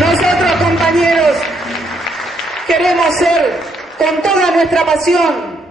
Nosotros, compañeros, queremos ser, con toda nuestra pasión,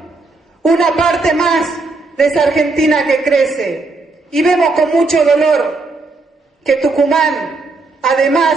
una parte más de esa Argentina que crece. Y vemos con mucho dolor que Tucumán, además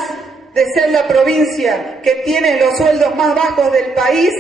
de ser la provincia que tiene los sueldos más bajos del país,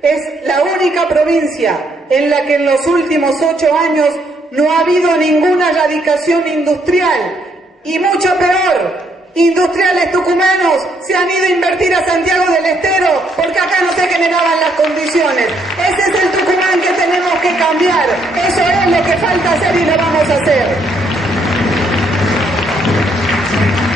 es la única provincia en la que en los últimos ocho años no ha habido ninguna erradicación industrial. Y mucho peor, industriales tucumanos se han ido a invertir a Santiago del Estero porque acá no se generaban las condiciones. Ese es el Tucumán que tenemos que cambiar. Eso es lo que falta hacer y lo vamos a hacer.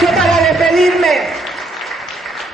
Yo para despedirme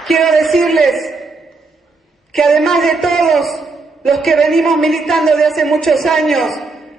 quiero decirles que además de todos los que venimos militando de hace muchos años,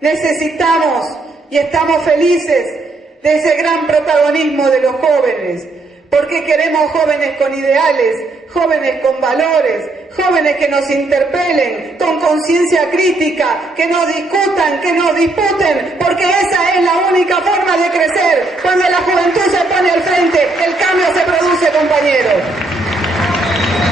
necesitamos y estamos felices de ese gran protagonismo de los jóvenes, porque queremos jóvenes con ideales, jóvenes con valores, jóvenes que nos interpelen, con conciencia crítica, que nos discutan, que nos disputen, porque esa es la única forma de crecer. Cuando la juventud se pone al frente, el cambio se produce, compañeros.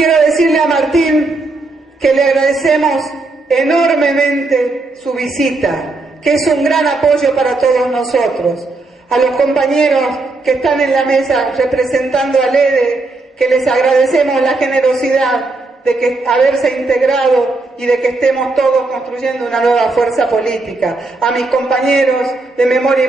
Quiero decirle a Martín que le agradecemos enormemente su visita, que es un gran apoyo para todos nosotros. A los compañeros que están en la mesa representando al EDE, que les agradecemos la generosidad de que haberse integrado y de que estemos todos construyendo una nueva fuerza política. A mis compañeros de Memoria y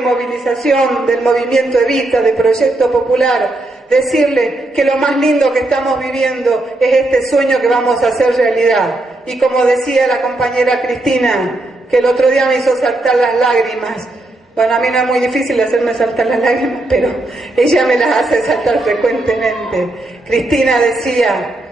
Movilización, del Movimiento Evita, de Proyecto Popular, decirle que lo más lindo que estamos viviendo es este sueño que vamos a hacer realidad. Y como decía la compañera Cristina, que el otro día me hizo saltar las lágrimas, bueno, a mí no es muy difícil hacerme saltar las lágrimas, pero ella me las hace saltar frecuentemente. Cristina decía,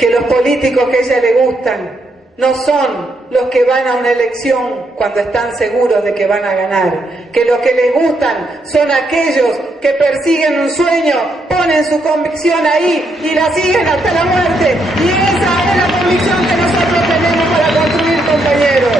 que los políticos que a ella le gustan no son los que van a una elección cuando están seguros de que van a ganar, que los que les gustan son aquellos que persiguen un sueño, ponen su convicción ahí y la siguen hasta la muerte. Y esa es la convicción que nosotros tenemos para construir, compañeros.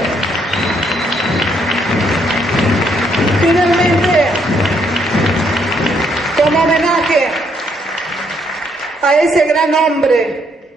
Finalmente, como homenaje a ese gran hombre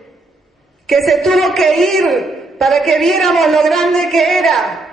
que se tuvo que ir para que viéramos lo grande que era.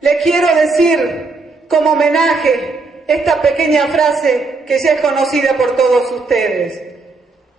Le quiero decir como homenaje esta pequeña frase que ya es conocida por todos ustedes.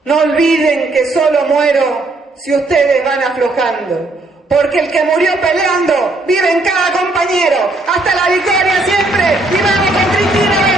No olviden que solo muero si ustedes van aflojando. Porque el que murió peleando vive en cada compañero. Hasta la victoria siempre. Y vamos con Cristina.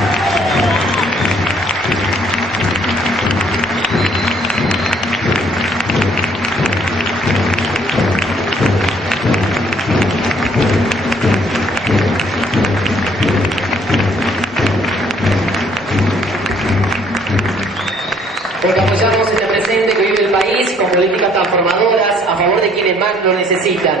Porque apoyamos este presente que vive el país con políticas transformadoras a favor de quienes más lo necesitan.